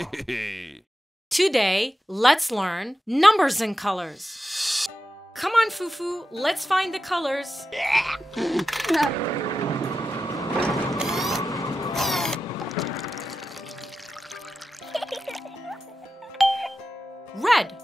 Today, let's learn numbers and colors. Come on, Foufou, let's find the colors. Red,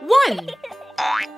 one,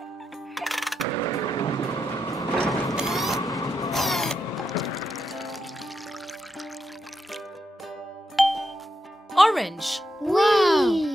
orange, Wow.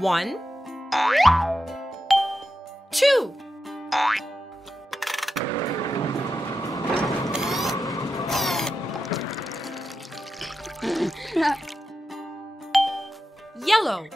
one, two, yellow.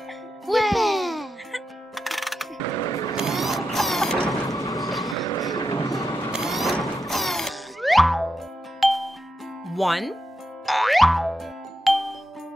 One,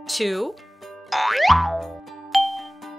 two,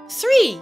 three,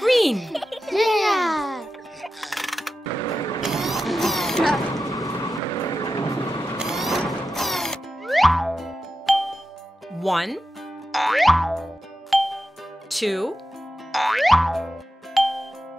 green, Yeah. one, two,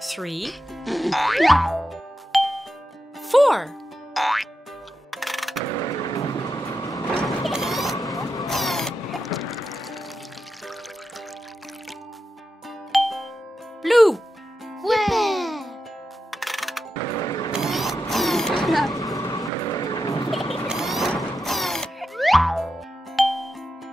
three, four, blue,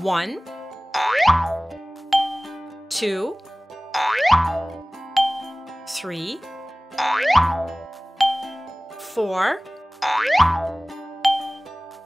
one, three, four,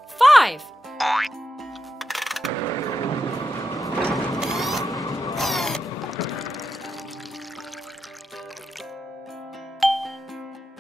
five.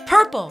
Purple,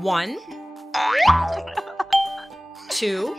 one, two,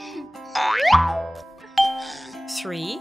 three,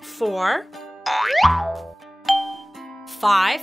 four, five,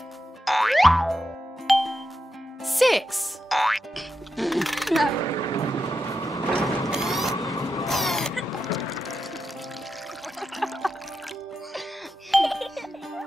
six,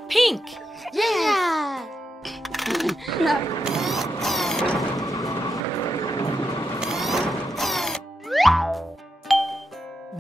pink, Yeah.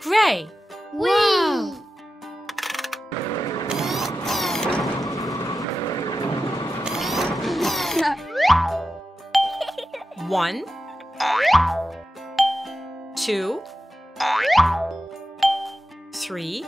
Gray, Wow. one, two, three,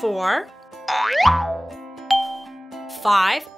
four, five,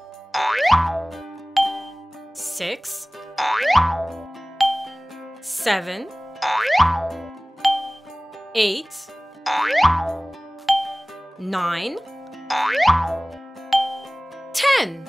six, seven, eight, nine, ten.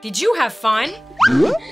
Did you have fun?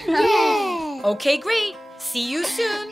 Yeah. Okay, great. See you soon.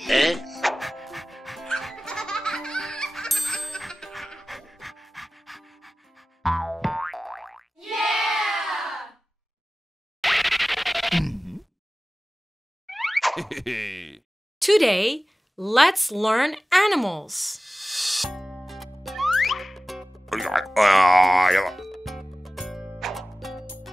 Today, let's learn animals.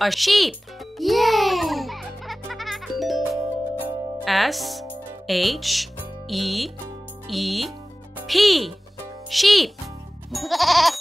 A sheep. Yeah. S H E E P. Sheep.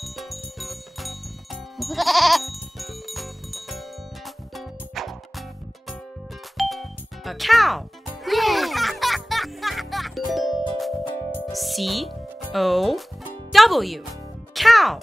C O W. Cow.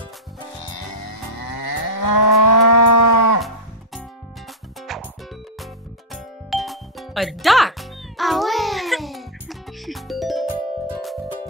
A duck. Away.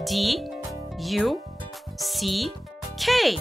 D U C K.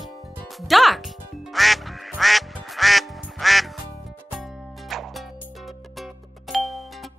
Duck.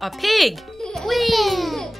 A pig. Win.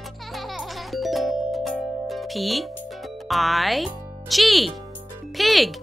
P I G. Pig.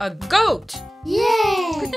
A goat. Yay!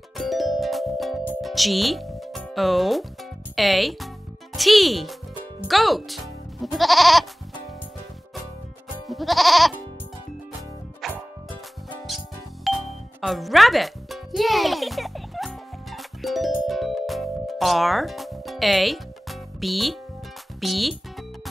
G O A T. Goat. A rabbit. Yeah. R A B B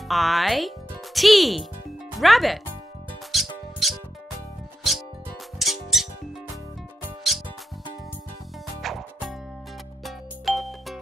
I T. Rabbit.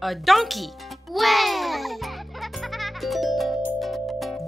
A donkey. Way.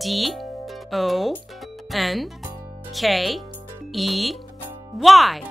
D O N K E Y.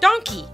Donkey.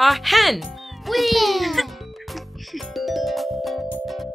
A hen.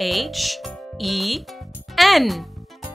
H E N.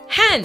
Hen.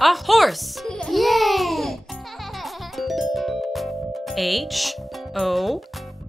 A horse. Yeah. H O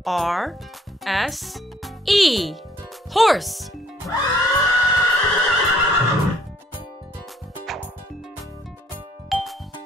R S E. Horse.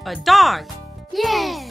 A dog. Yeah.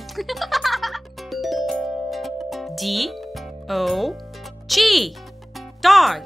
D O G. Dog.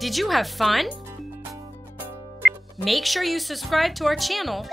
Did you have fun? Make sure you subscribe to our channel.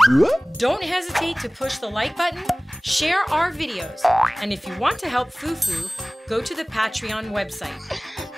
Don't hesitate to push the like button, share our videos, and if you want to help Foufou, go to the Patreon website.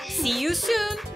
See you soon!